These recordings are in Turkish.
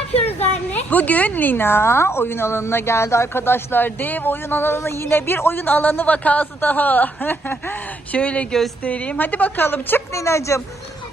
yapıyoruz anne? Bugün Lina oyun alanına geldi arkadaşlar. Dev oyun alanı yine bir oyun alanı vakası daha. Şöyle göstereyim. Hadi bakalım çık Lina'cığım.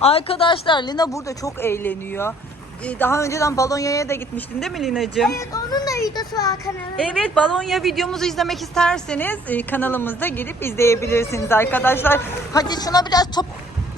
Arkadaşlar Lina burada çok eğleniyor. Ee, Daha önceden Balonya'ya da gitmiştin değil mi Lina'cığım? Evet onun da videosu var kanalımda. Evet Balonya videomuzu izlemek isterseniz e, kanalımızda gelip izleyebilirsiniz arkadaşlar. Hadi şuna biraz top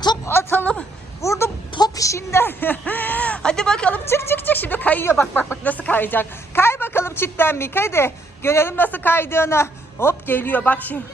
top atalım. Vurdum top işinden. hadi bakalım çık çık çık şimdi kayıyor bak bak bak nasıl kayacak. Kay bakalım çitten bir hadi. Görelim nasıl kaydığını. Hop geliyor bak şimdi.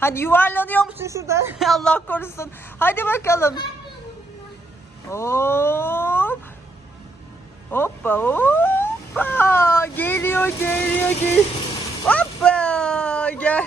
Hadi yuvarlanıyor musun şurada? Allah korusun. Hadi bakalım. Hop. Hoppa hoppa. Geliyor geliyor geliyor. Hoppa gel.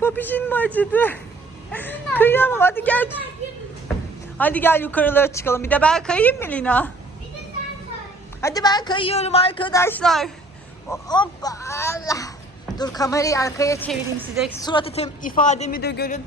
Popişin mi acıdı? Kıyamam hadi gel. Hadi gel yukarılara çıkalım. Bir de ben kayayım mı Lina? Hadi ben kayıyorum arkadaşlar. Ho- Hoppa Allah. Dur kamerayı arkaya çevireyim size. Surat ifem- ifademi de görün.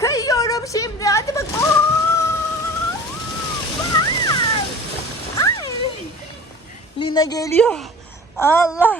Kayıyorum şimdi. Hadi bak. Lina geliyor. Allah.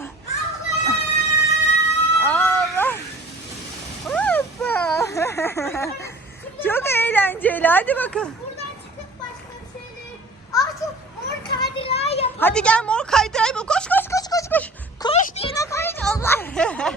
Eğlenceli. Hadi bakalım. Buradan çıkıp başka bir şeyler. Ah çok mor kaydırağı yapalım. Hadi gel mor kaydıray bul. Koş koş koş koş koş. Koş Lina kaydı. Allah.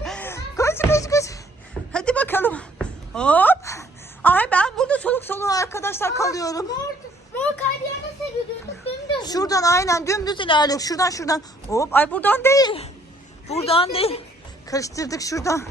koş koş koş. Hadi bakalım. Hop. Ay ben burada soluk soluğa arkadaşlar kalıyorum. Mor, mor kaydırağı nasıl yürüyorduk dümdüz. Şuradan aynen dümdüz ilerliyor. Şuradan şuradan. Hop ay buradan değil. Buradan değil. Karıştırdık şuradan.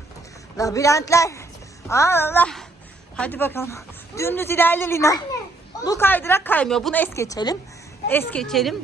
Labirentler. Allah. Hadi bakalım. Dümdüz ilerle Lina. Bu kaydırak kaymıyor. Bunu es geçelim. Es geçelim.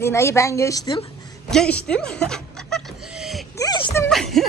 Lina'yı ben geçtim. Geçtim. geçtim ben.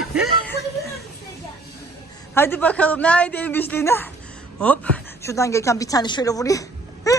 Hadi bakalım neredeymiş Lina? Hop. Şuradan gelirken bir tane şöyle vurayım.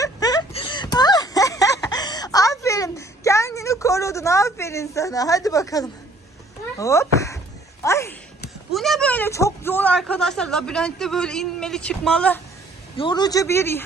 aferin. Kendini korudun. Aferin sana. Hadi bakalım. Hop. Ay. Bu ne böyle? Çok zor arkadaşlar. Labirentte böyle inmeli çıkmalı. Yorucu bir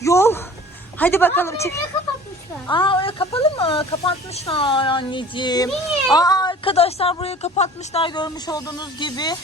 yol. Hadi bakalım çık. Niye kapatmışlar? Aa oraya kapalı mı? Kapatmışlar anneciğim. Niye? Aa arkadaşlar burayı kapatmışlar görmüş olduğunuz gibi.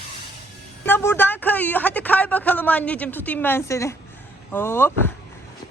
Ne buradan kayıyor. Hadi kay bakalım anneciğim. Tutayım ben seni. Hop.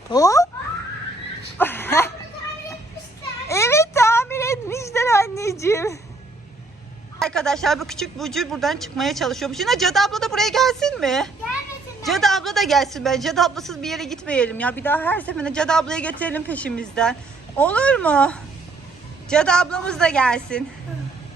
Hop. evet tamir etmişler anneciğim. Arkadaşlar bu küçük bucur buradan çıkmaya çalışıyormuş. Yine Cadı abla da buraya gelsin mi? Gelmesinler. Cadı abla da gelsin ben. Cadı ablasız bir yere gitmeyelim ya. Bir daha her seferinde Cadı ablayı getirelim peşimizden. Olur mu? Cadı ablamız da gelsin.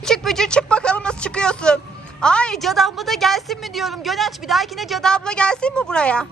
Çık Bücür çık bakalım nasıl çıkıyorsun. Ay Cadı abla da gelsin mi diyorum. Gönenç bir dahakine Cadı abla gelsin mi buraya?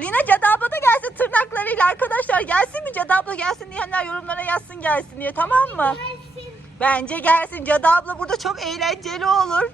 Lina Cadı abla da gelsin tırnaklarıyla arkadaşlar. Gelsin mi Cadı abla gelsin diyenler yorumlara yazsın gelsin diye tamam mı? Gelsin. Bence gelsin. Cadı abla burada çok eğlenceli olur.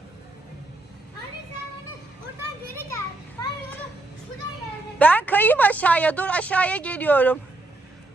Anne sen bana oradan geri gel. Ben yolu şuradan geldim. Ben kayayım aşağıya. Dur aşağıya geliyorum.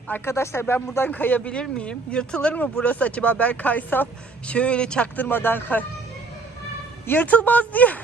Arkadaşlar ben buradan kayabilir miyim? Yırtılır mı burası acaba? Ben kaysam şöyle çaktırmadan kay. Yırtılmaz diyor.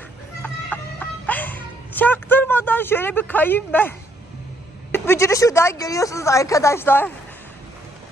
çaktırmadan şöyle bir kayayım ben. Bücürü şuradan görüyorsunuz arkadaşlar.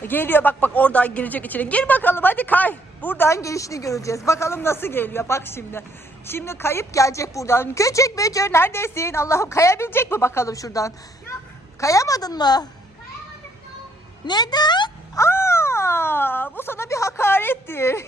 Geliyor bak bak oradan girecek içine. Gir bakalım hadi kay. Buradan gelişini göreceğiz. Bakalım nasıl geliyor bak şimdi. Şimdi kayıp gelecek buradan. Küçük bücür neredesin? Allah'ım kayabilecek mi bakalım şuradan? Yok. Kayamadın mı? Kayamadım. Neden? Aa, bu sana bir hakarettir.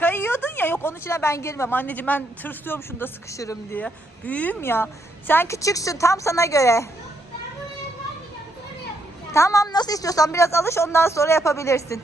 Kayıyordun ya yok onun içine ben girmem. Anneciğim ben tırsıyorum şunda sıkışırım diye. Büyüğüm ya. Sen küçüksün tam sana göre. Ben buraya kaymayacağım. Sonra yapacağım. Tamam nasıl istiyorsan biraz alış ondan sonra yapabilirsin.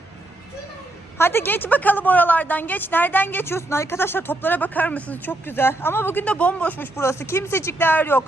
Hadi geç bakalım oralardan. Geç. Nereden geçiyorsun? Arkadaşlar toplara bakar mısınız? Çok güzel. Ama bugün de bomboşmuş burası. Kimsecikler yok.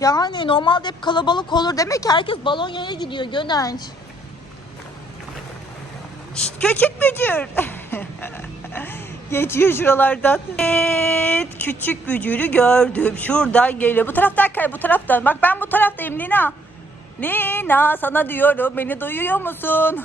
Yani normalde hep kalabalık olur. Demek ki herkes Balonya'ya gidiyor. Gönenç. Şşt küçük bücür. Geçiyor şuralardan. Evet küçük bücürü gördüm. Şuradan geliyor. Bu taraftan kay bu taraftan. Bak ben bu taraftayım Lina. Lina sana diyorum beni duyuyor musun?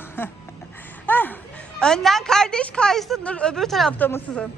Önden kardeş kaysın. Dur öbür tarafta mısın?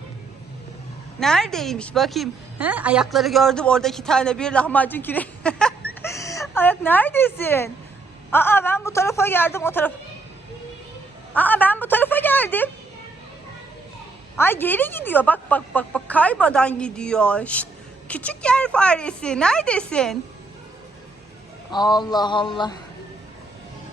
Neredeymiş bakayım. He? Ayakları gördüm orada iki tane bir lahmacun küre. Ayak neredesin? Aa ben bu tarafa geldim o taraf. Aa ben bu tarafa geldim. Ay geri gidiyor. Bak bak bak bak kaymadan gidiyor. Şşt, küçük yer faresi neredesin? Allah Allah.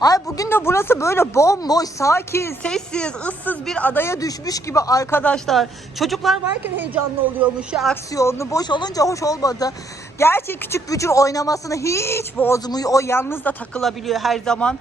Ay bugün de burası böyle bomboş, sakin, sessiz, ıssız bir adaya düşmüş gibi arkadaşlar. Çocuklar varken heyecanlı oluyormuş ya aksiyonlu. Boş olunca hoş olmadı. Gerçi küçük bücür oynamasını hiç bozmuyor. O yalnız da takılabiliyor her zaman.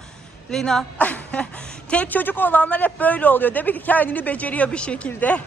Lina. Tek çocuk olanlar hep böyle oluyor. Demek ki kendini beceriyor bir şekilde.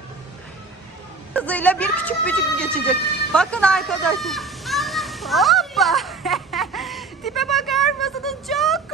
Hızıyla bir küçük bücük geçecek. Bakın arkadaşlar. Hoppa. Tipe bakar mısınız? Çok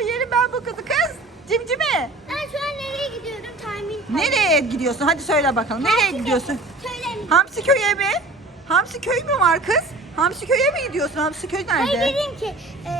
ya. Yerim ben bu kızı. Kız cimcime. Ben şu an nereye gidiyorum tahmin Nereye gidiyorsun? Hadi söyle bakalım. Nereye gidiyorsun? Söylemeyeyim. Hamsi köy'e mi? Hamsi köy mü var kız? Hamsi köy'e mi gidiyorsun? Hamsi köy nerede? Hayır dedim ki e,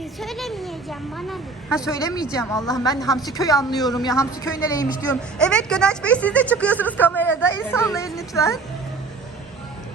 e, söylemeyeceğim bana. Ha söylemeyeceğim Allah'ım ben Hamsi köy anlıyorum ya. Hamsi köy nereymiş diyorum. Evet Gönenç Bey siz de çıkıyorsunuz kamerada. El sallayın lütfen.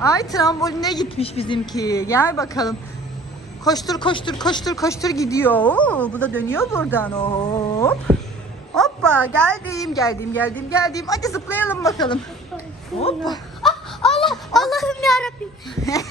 Ay tramboline gitmiş bizimki. Gel bakalım. Koştur koştur koştur koştur gidiyor. Oo, bu da dönüyor buradan. Hop. Hoppa geldim geldim geldim geldim. Hadi zıplayalım bakalım. Hoppa. Ah, Allah Allah'ım ya Rabbim.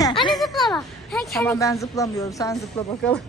Anne zıplama. Ha, Tamam ben zıplamıyorum. Sen zıpla bakalım.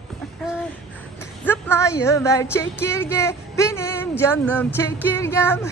Zıplayıver çekirge benim canım çekirgem.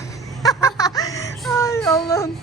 Ay Allah'ım.